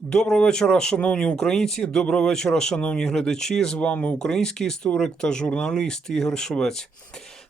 Доброго вечора, шановні українці. Доброго вечора, шановні глядачі. З вами український історик та журналіст Ігор Швець.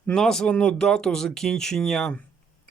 Названо дату закінчення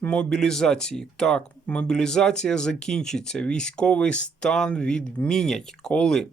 мобілізації. Так, мобілізація закінчиться. Військовий стан відмінять. Коли?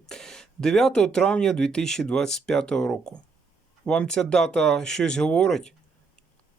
9 травня 2025 року. Вам ця дата щось говорить?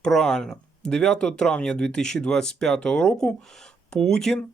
Правильно. 9 травня 2025 року Путін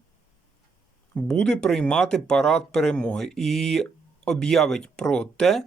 буде приймати парад перемоги і об'явить про те,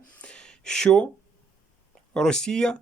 що Росія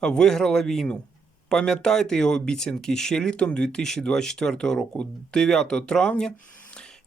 виграла війну. Пам'ятайте його обіцянки ще літом 2024 року. 9 травня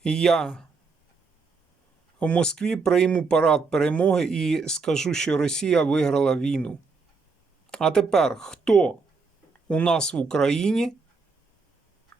я в Москві прийму парад перемоги і скажу, що Росія виграла війну. А тепер хто у нас в Україні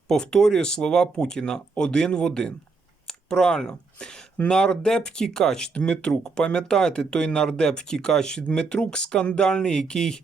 повторює слова Путіна один в один. Правильно. Нардеп втікач Дмитрук. Пам'ятаєте той нардеп втікач Дмитрук скандальний, який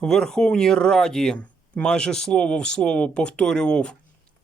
в Верховній Раді майже слово в слово повторював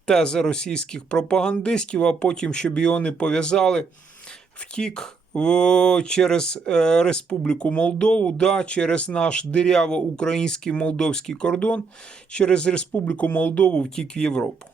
тези російських пропагандистів, а потім, щоб його не пов'язали, втік через е, Республіку Молдову, да, через наш диряво-український молдовський кордон, через Республіку Молдову втік в Європу.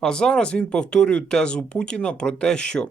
А зараз він повторює тезу Путіна про те, що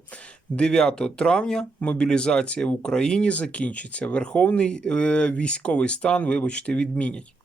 9 травня мобілізація в Україні закінчиться. Верховний е, військовий стан, вибачте, відмінять.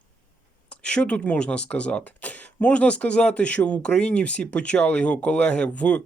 Що тут можна сказати? Можна сказати, що в Україні всі почали його колеги в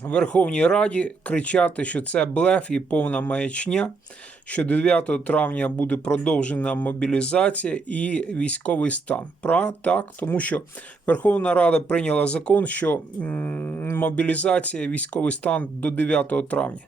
Верховній Раді кричати, що це блеф і повна маячня, що 9 травня буде продовжена мобілізація і військовий стан. Пра, так, тому що Верховна Рада прийняла закон, що мобілізація військовий стан до 9 травня.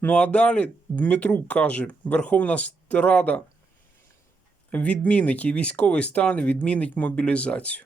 Ну а далі Дмитрук каже, Верховна Рада відмінить і військовий стан, відмінить мобілізацію.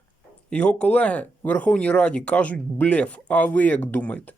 Його колеги в Верховній Раді кажуть блеф. А ви як думаєте?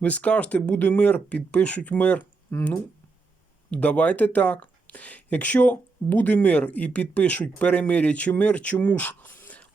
Ви скажете, буде мир, підпишуть мир. Ну, давайте так. Якщо буде мир і підпишуть перемир'я чи мир, чому ж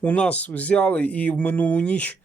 у нас взяли і в минулу ніч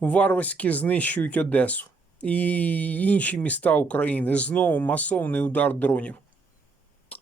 варварськи знищують Одесу і інші міста України? Знову масовний удар дронів.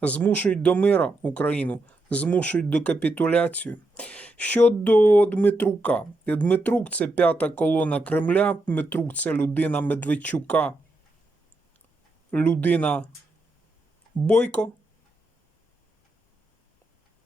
Змушують до мира Україну змушують до капітуляцію. Щодо Дмитрука, Дмитрук це п'ята колона Кремля. Дмитрук це людина Медведчука, людина Бойко.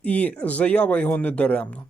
І заява його не даремна,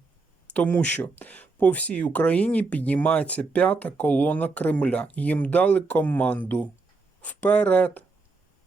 тому що по всій Україні піднімається п'ята колона Кремля. Їм дали команду вперед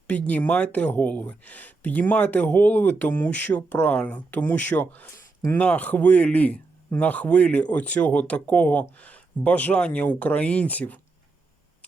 піднімайте голови. Піднімайте голови, тому що правильно, тому що на хвилі, на хвилі оцього такого бажання українців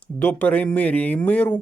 до перемир'я і миру.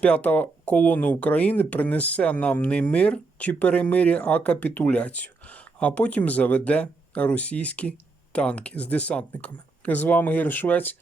П'ята колона України принесе нам не мир чи перемир'я, а капітуляцію. А потім заведе російські танки з десантниками. З вами Гершвець.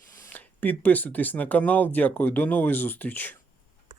Підписуйтесь на канал. Дякую, до нової зустрічі.